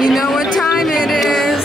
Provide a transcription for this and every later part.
You know what time it is.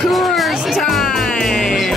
Coors time.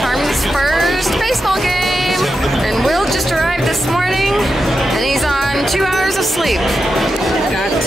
Harmony's first baseball game. And Will just arrived this morning and he's on two hours of sleep. Got of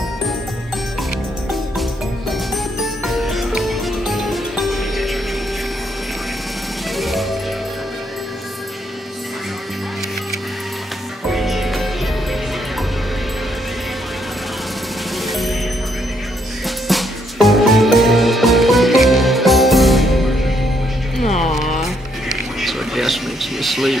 guess makes me sleep.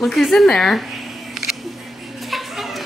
Look who's in there.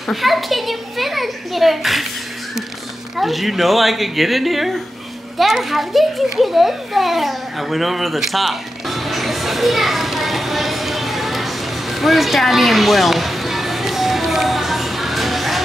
How can you fit in here? How, Did you know I could get in here? Dad, how did you get in there? I went over the top. Where's Daddy and Will?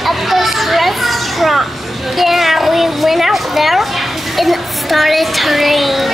At this restaurant. Yeah, we went out there and it started to rain.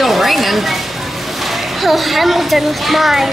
It's still raining. Oh, Hamilton's mine.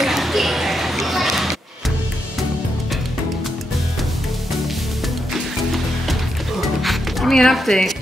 Give me an update.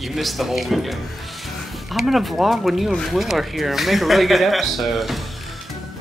You missed the whole weekend. I'm gonna vlog when you and Will are here and make a really good episode.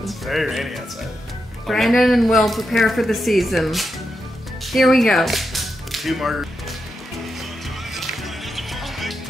It's very rainy outside. Brandon and Will prepare for the season. Here we go. Two margaritas.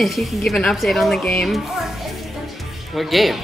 If you could give an update on the game. What game?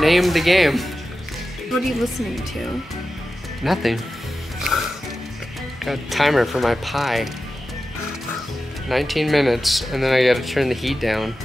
Name the game. What are you listening to? Nothing. Got a timer for my pie. 19 minutes, and then I gotta turn the heat down.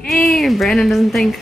Hey, Brandon doesn't think,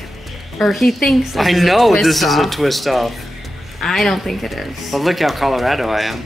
or he thinks. I this is a know this is a twist off. I don't think it is. But look how Colorado I am.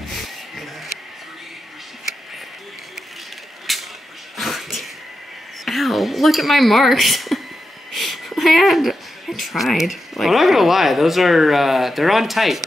Look at my marks. I had, I tried. Like, I'm not gonna lie, those are, uh, they're on tight.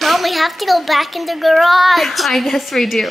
Mom, we have to go back in the garage. I guess we do.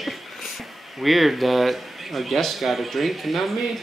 Weird, uh, a guest got a drink and not me.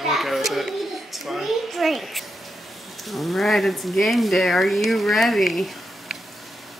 I'm okay with it. It's fine. Three drinks. All right, it's game day. Are you ready?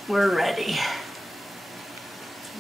We're ready.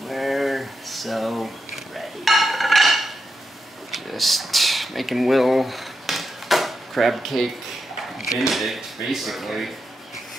We're so ready. Just making Will crab cake Benedict, basically.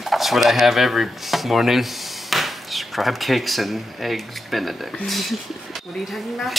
That's what I have every morning. Just crab cakes and eggs Benedict. What are you talking about?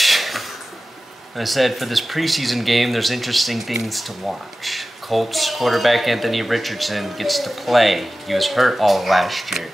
I said for this preseason game, there's interesting things to watch. Colts quarterback Anthony Richardson gets to play. He was hurt all of last year.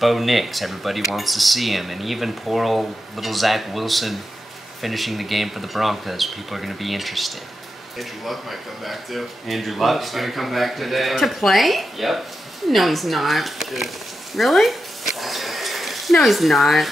Bo Nix, everybody wants to see him, and even poor old little Zach Wilson finishing the game for the Broncos. People are going to be interested. Andrew Luck might come back too. Andrew Luck's gonna come back today. to play? Yep. No, he's not. Dude, Really? No, he's not.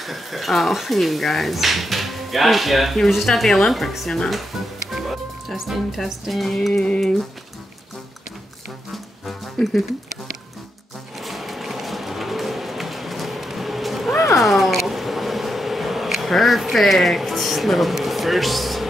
Oh, you guys. Gotcha. He was just at the Olympics, you know. Testing, testing. Perfect. Little the first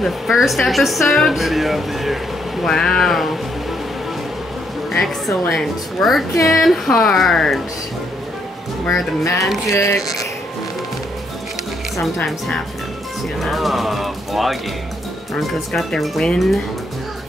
the first episode. video of the year. Wow. Excellent. Working hard. Where the magic sometimes happens, you know. Oh, vlogging. Broncos got their win.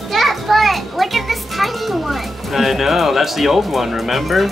Dad, but look at this tiny one. I know, that's the old one, remember?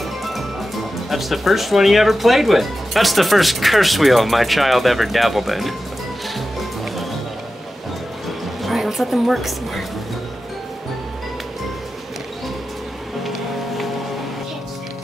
That's the first one he ever played with. That's the first curse wheel my child ever dabbled in. All right, let's let them work some more.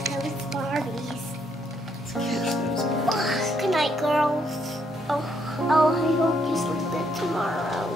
Those Barbies. Oh, good night, girls. Oh, oh, I hope you sleep good tomorrow.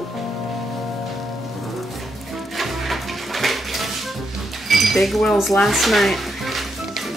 Big Will's last night.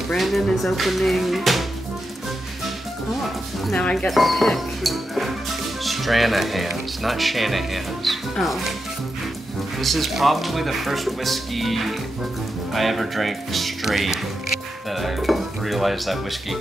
Brandon is opening. Now I get to pick. Stranahans, not Shanahans. Oh. This is probably the first whiskey I ever drank straight that I realized that whiskey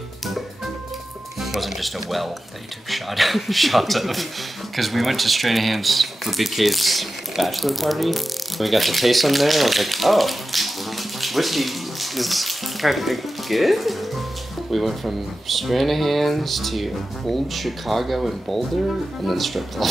wasn't just a well that you took shot shots of. Because we went to Stranahan's for Big K's bachelor party. We got to taste some there. I was like, oh, whiskey is kind of good. We went from Stranahan's to Old Chicago and Boulder, and then strip club.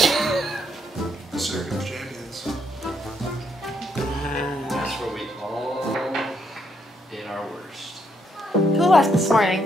Circuit of Champions. That's where we all did our worst. Who left this morning?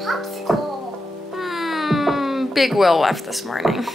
Popsicle. Hmm, Big Will left this morning.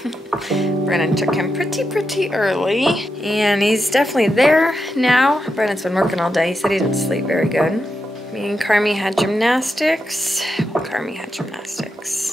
Brandon took him pretty, pretty early. And he's definitely there now. Brandon's been working all day. He said he didn't sleep very good. Me and Carmi had gymnastics. Well, Carmi had gymnastics.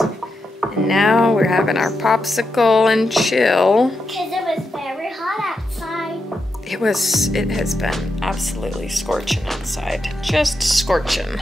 And now we're having our popsicle and chill. Because it was very hot outside. It was, it has been absolutely scorching outside. Just scorching.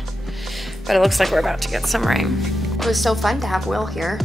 But it looks like we're about to get some rain. It was so fun to have Will here.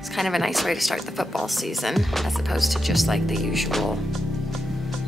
It's kind of a nice way to start the football season as opposed to just like the usual.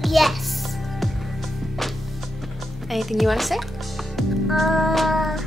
Yes. Anything you want to say? Uh.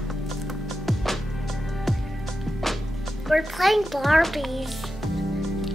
We're playing Barbies.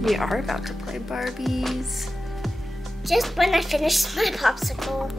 We are about to play Barbies. Just when I finished my popsicle.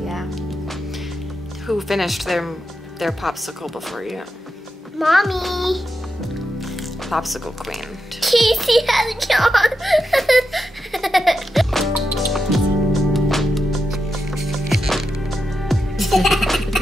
Yeah. Who finished their their popsicle before you? Mommy. Popsicle queen. Casey has gone. I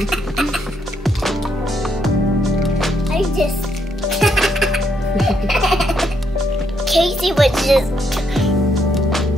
just. Casey was just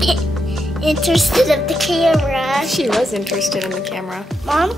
interested of the camera. She was interested in the camera. Mom,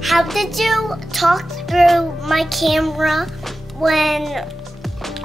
how did you talk through my camera when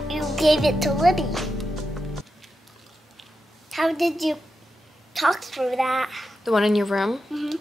you gave it to Libby? How did you talk through that? The one in your room? Mm-hmm.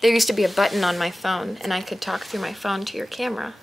There used to be a button on my phone, and I could talk through my phone to your camera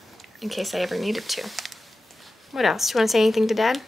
in case I ever needed to. What else? Do you want to say anything to Dad?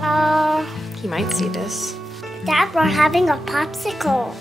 Uh, He might see this. Dad, we're having a popsicle.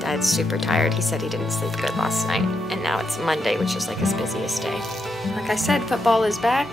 Dad's super tired. He said he didn't sleep good last night, and now it's Monday, which is like his busiest day. Like I said, football is back.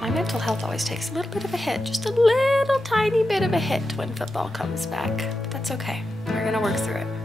My mental health always takes a little bit of a hit, just a little tiny bit of a hit when football comes back. But that's okay. We're gonna work through it.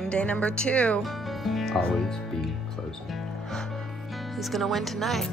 Game day number two. Always be closing. Who's gonna win tonight?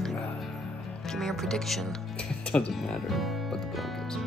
Give me your prediction. Doesn't matter what the Broncos.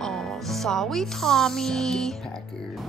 Oh, sorry, Tommy. Packers.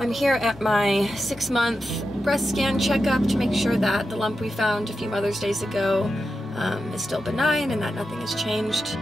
I'm here at my six month breast scan checkup to make sure that the lump we found a few Mother's Days ago um, is still benign and that nothing has changed.